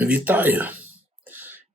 Вітаю!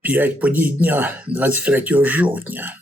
П'ять подій дня 23 жовтня.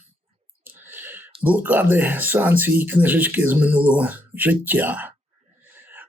Блокади, санкції, книжечки з минулого життя.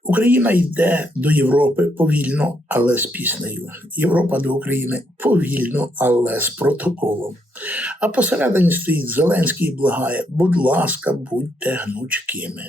Україна йде до Європи повільно, але з піснею. Європа до України повільно, але з протоколом. А посередині стоїть Зеленський і благає: будь ласка, будьте гнучкими.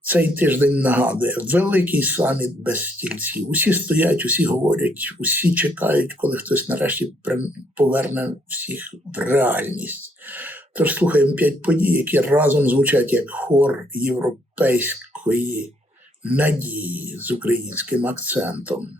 Цей тиждень нагадує великий саміт без стільців. Усі стоять, усі говорять, усі чекають, коли хтось нарешті поверне всіх в реальність. Тож слухаємо п'ять подій, які разом звучать як хор європейської надії з українським акцентом.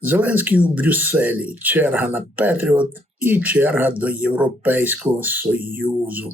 Зеленський у Брюсселі, черга на Петріот і черга до Європейського Союзу.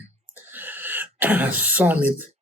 Саміт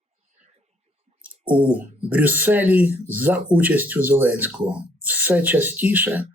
у Брюсселі за участю Зеленського. Все частіше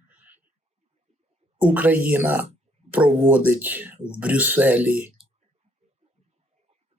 Україна проводить в Брюсселі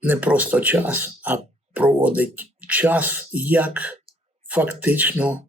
не просто час, а проводить час як фактично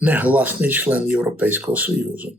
негласний член Європейського Союзу.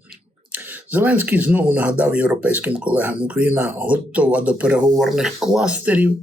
Зеленський знову нагадав європейським колегам, Україна готова до переговорних кластерів,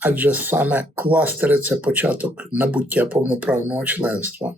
адже саме кластери це початок набуття повноправного членства.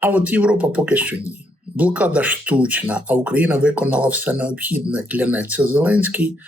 А от Європа поки що ні. Блокада штучна, а Україна виконала все необхідне, клянеться Зеленський.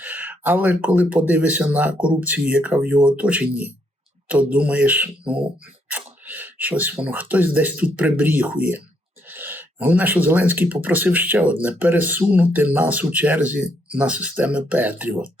Але коли подивишся на корупцію, яка в його оточенні, то думаєш, ну, щось воно, хтось десь тут прибріхує. Головне, що Зеленський попросив ще одне пересунути нас у черзі на системи Петріот.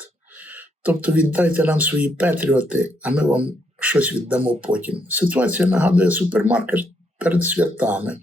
Тобто віддайте нам свої Петріоти, а ми вам щось віддамо потім. Ситуація нагадує супермаркет перед святами.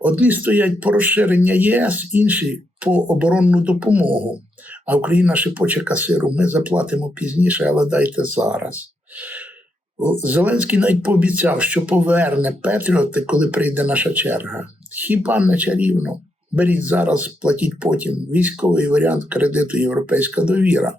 Одні стоять по розширення ЄС, інші по оборонну допомогу. А Україна шепоче касиру, ми заплатимо пізніше, але дайте зараз. Зеленський навіть пообіцяв, що поверне Петріоти, коли прийде наша черга. Хіба не чарівно? Беріть зараз, платіть потім. Військовий варіант кредиту Європейська довіра.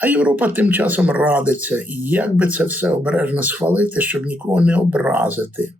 А Європа тим часом радиться, як би це все обережно схвалити, щоб нікого не образити.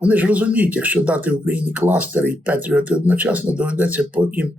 Вони ж розуміють, якщо дати Україні кластери і Петріоти одночасно, доведеться потім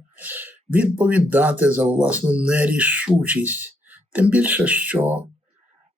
відповідати за власну нерішучість. Тим більше, що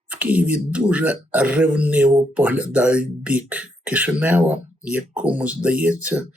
в Києві дуже ревниво поглядають бік Кишинева, якому здається,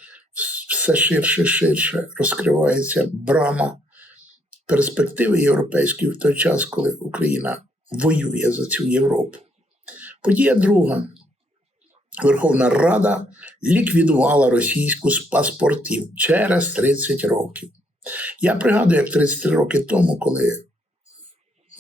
все ширше і ширше розкривається брама перспективи європейської в той час, коли Україна воює за цю Європу. Подія друга. Верховна Рада ліквідувала російську з паспортів через 30 років. Я пригадую, як 33 роки тому, коли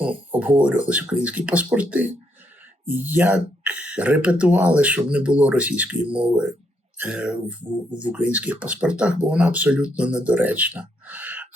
ну, обговорювалися українські паспорти, як репетували, щоб не було російської мови е, в, в українських паспортах, бо вона абсолютно недоречна.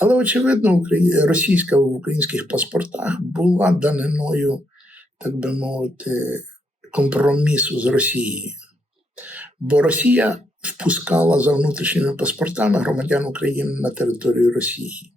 Але, очевидно, російська в українських паспортах була даниною, так би мовити, компромісу з Росією. Бо Росія впускала за внутрішніми паспортами громадян України на територію Росії.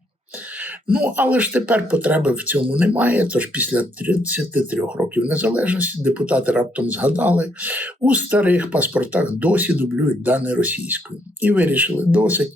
Ну, але ж тепер потреби в цьому немає. Тож після 33 років незалежності депутати раптом згадали, у старих паспортах досі дублюють дані російською. І вирішили, досить.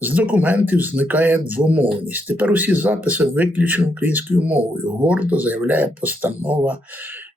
З документів зникає двомовність. Тепер усі записи виключно українською мовою. Гордо заявляє постанова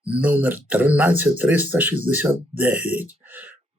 номер 13369.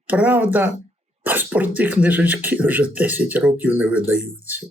Правда, паспорти книжечки вже 10 років не видаються.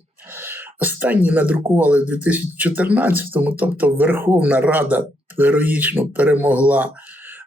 Останні надрукували в 2014-му, тобто Верховна Рада героїчно перемогла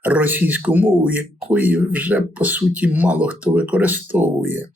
російську мову, якої вже по суті мало хто використовує.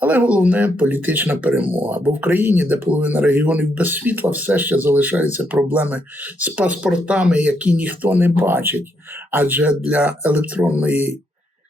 Але головне політична перемога. Бо в країні, де половина регіонів без світла, все ще залишаються проблеми з паспортами, які ніхто не бачить. Адже для електронної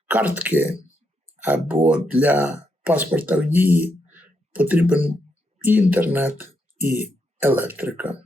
картки або для паспорта в дії потрібен і інтернет, і електрика.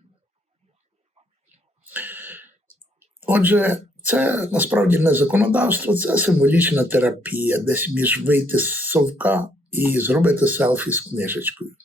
Отже, це насправді не законодавство, це символічна терапія, десь між вийти з совка і зробити селфі з книжечкою.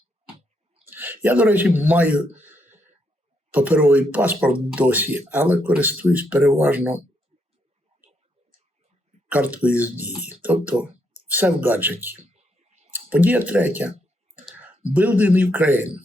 Я, до речі, маю паперовий паспорт досі, але користуюсь переважно карткою з дії. Тобто все в гаджеті. Подія третя. Building Ukraine.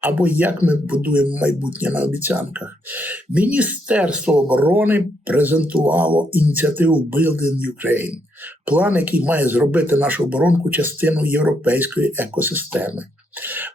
Або як ми будуємо майбутнє на обіцянках. Міністерство оборони презентувало ініціативу Building Ukraine, план, який має зробити нашу оборонку частиною європейської екосистеми.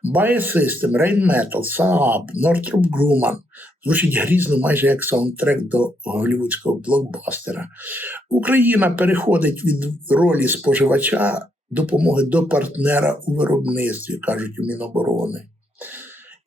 Biosystem, Rheinmetall, Saab, Northrop Grumman звучить грізно майже як саундтрек до голівудського блокбастера. Україна переходить від ролі споживача допомоги до партнера у виробництві, кажуть у Міноборони.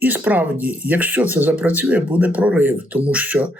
І справді, якщо це запрацює, буде прорив, тому що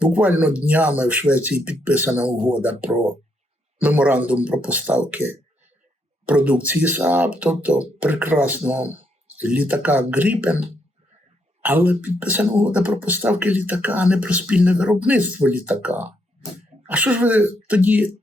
буквально днями в Швеції підписана угода про меморандум про поставки продукції Saab, тобто прекрасного літака Гріпен, але підписана угода про поставки літака, а не про спільне виробництво літака. А що ж ви тоді?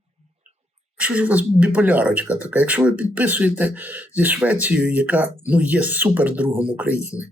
Що ж у вас біполярочка така? Якщо ви підписуєте зі Швецією, яка ну, є супердругом України,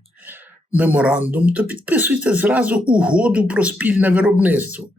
меморандум, то підписуйте зразу угоду про спільне виробництво.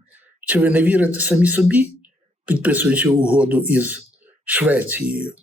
Чи ви не вірите самі собі, підписуючи угоду із Швецією?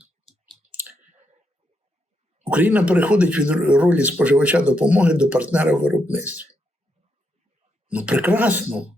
Україна переходить від ролі споживача допомоги до партнера в виробництві. Ну, прекрасно.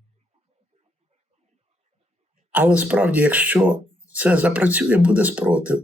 Але справді, якщо це запрацює, буде спротив.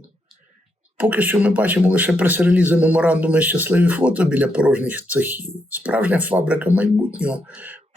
Поки що ми бачимо лише прес-релізи меморандуми щасливі фото біля порожніх цехів. Справжня фабрика майбутнього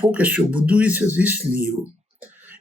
поки що будується зі слів.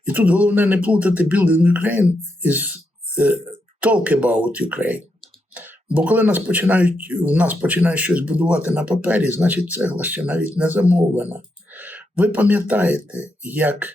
І тут головне не плутати Building Ukraine із uh, Talk about Ukraine. Бо коли нас починають, у нас починають щось будувати на папері, значить цегла ще навіть не замовлена. Ви пам'ятаєте, як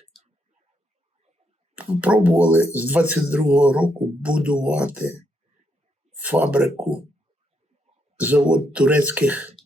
пробували з 22-го року будувати фабрику, завод турецьких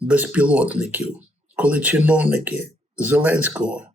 безпілотників, коли чиновники Зеленського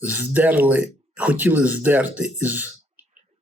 здерли, хотіли здерти із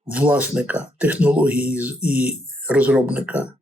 власника технології і розробника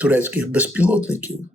турецьких безпілотників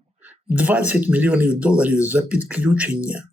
20 мільйонів доларів за підключення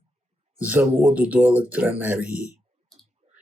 заводу до електроенергії.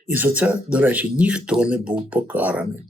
І за це, до речі, ніхто не був покараний.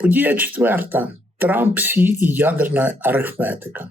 Подія четверта: Трамп, Сі і ядерна арифметика.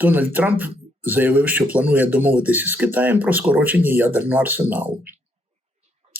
Дональд Трамп заявив, що планує домовитися з Китаєм про скорочення ядерного арсеналу.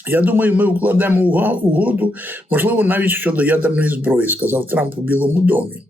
Я думаю, ми укладемо угоду, можливо, навіть щодо ядерної зброї, сказав Трамп у Білому домі.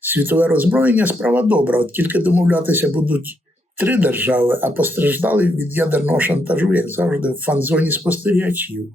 Світове роззброєння справа добра, от тільки домовлятися будуть три держави, а постраждали від ядерного шантажу, як завжди, в фан-зоні спостерігачів.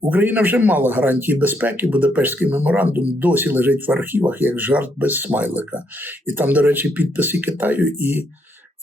Україна вже мала гарантії безпеки, Будапештський меморандум досі лежить в архівах як жарт без смайлика. І там, до речі, підписи Китаю і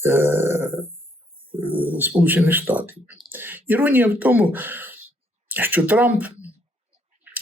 е, е, Сполучених Штатів. Іронія в тому, що Трамп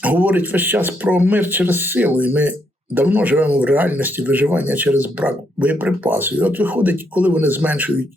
говорить весь час про мир через силу, і ми давно живемо в реальності виживання через брак боєприпасів. І от виходить, коли вони зменшують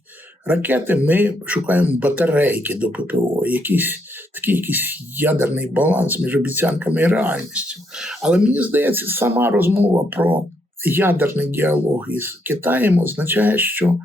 ракети, ми шукаємо батарейки до ППО, якийсь такий якийсь ядерний баланс між обіцянками і реальністю. Але мені здається, сама розмова про ядерний діалог із Китаєм означає, що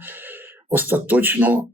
остаточно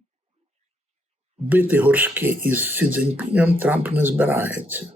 бити горшки із Сі Цзіньпінем Трамп не збирається.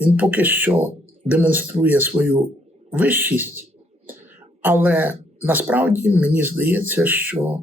Він поки що демонструє свою вищість, але насправді мені здається, що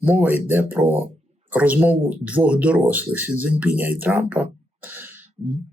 мова йде про розмову двох дорослих Сі Цзіньпіня і Трампа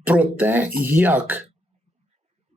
про те, як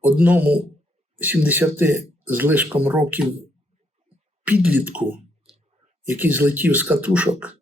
одному 70 з лишком років підлітку, який злетів з катушок,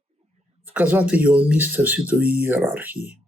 вказати його місце в світовій ієрархії.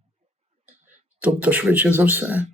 Тобто, швидше за все,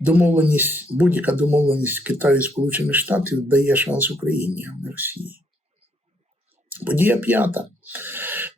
домовленість, будь-яка домовленість Китаю і Сполучених Штатів дає шанс Україні, а не Росії. Подія п'ята.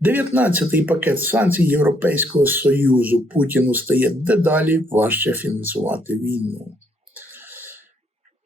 19-й пакет санкцій Європейського Союзу Путіну стає дедалі важче фінансувати війну.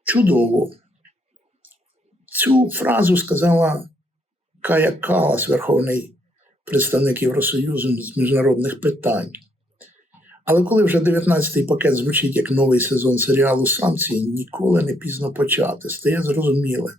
Чудово. Цю фразу сказала Кая Калас, Верховний представник Євросоюзу з міжнародних питань. Але коли вже 19-й пакет звучить як новий сезон серіалу санкції, ніколи не пізно почати. Стає зрозуміле.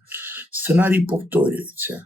Сценарій повторюється.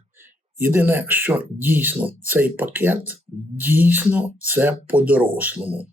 Єдине, що дійсно цей пакет дійсно це по-дорослому.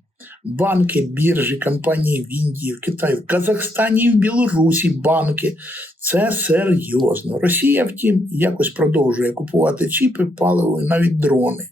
Банки, біржі, компанії в Індії, в Китаї, в Казахстані в Білорусі банки. Це серйозно. Росія, втім, якось продовжує купувати чіпи, паливо і навіть дрони.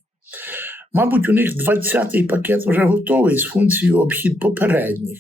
Мабуть, у них 20-й пакет вже готовий з функцією обхід попередніх.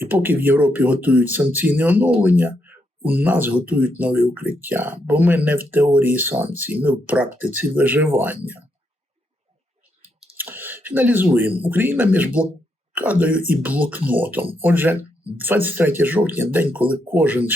І поки в Європі готують санкційне оновлення, у нас готують нові укриття, бо ми не в теорії санкцій, ми в практиці виживання. Фіналізуємо. Україна між блокадою і блокнотом. Отже, 23 жовтня, день, коли кожен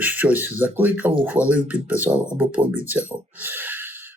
щось закликав, ухвалив, підписав або пообіцяв.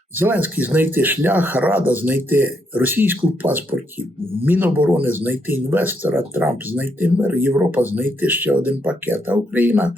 Зеленський знайти шлях, Рада знайти російську в паспорті, Міноборони знайти інвестора, Трамп знайти мир, Європа знайти ще один пакет. А Україна,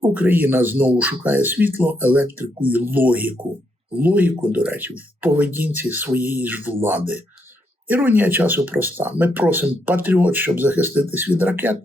Україна знову шукає світло, електрику і логіку. Логіку, до речі, в поведінці своєї ж влади. Іронія часу проста. Ми просимо патріот, щоб захиститись від ракет,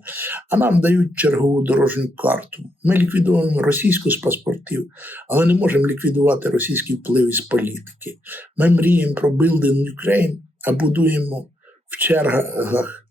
а нам дають чергову дорожню карту. Ми ліквідуємо російську з паспортів, але не можемо ліквідувати російський вплив із політики. Ми мріємо про Building Ukraine, а будуємо в чергах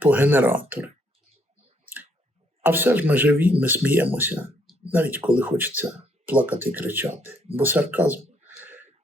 по генератори. А все ж ми живі, ми сміємося, навіть коли хочеться плакати і кричати. Бо сарказм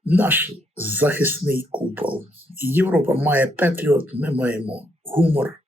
наш захисний купол. Європа має Петріот, ми маємо гумор.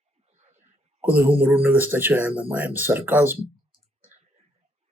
Коли гумору не вистачає, ми маємо сарказм.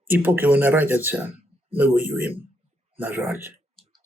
І поки вони радяться, ми воюємо, на жаль.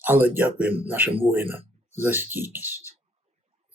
Але дякуємо нашим воїнам за стійкість.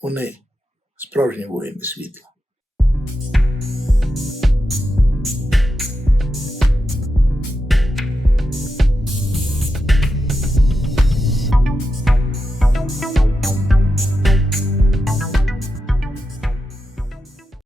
Вони справжні воїни світла.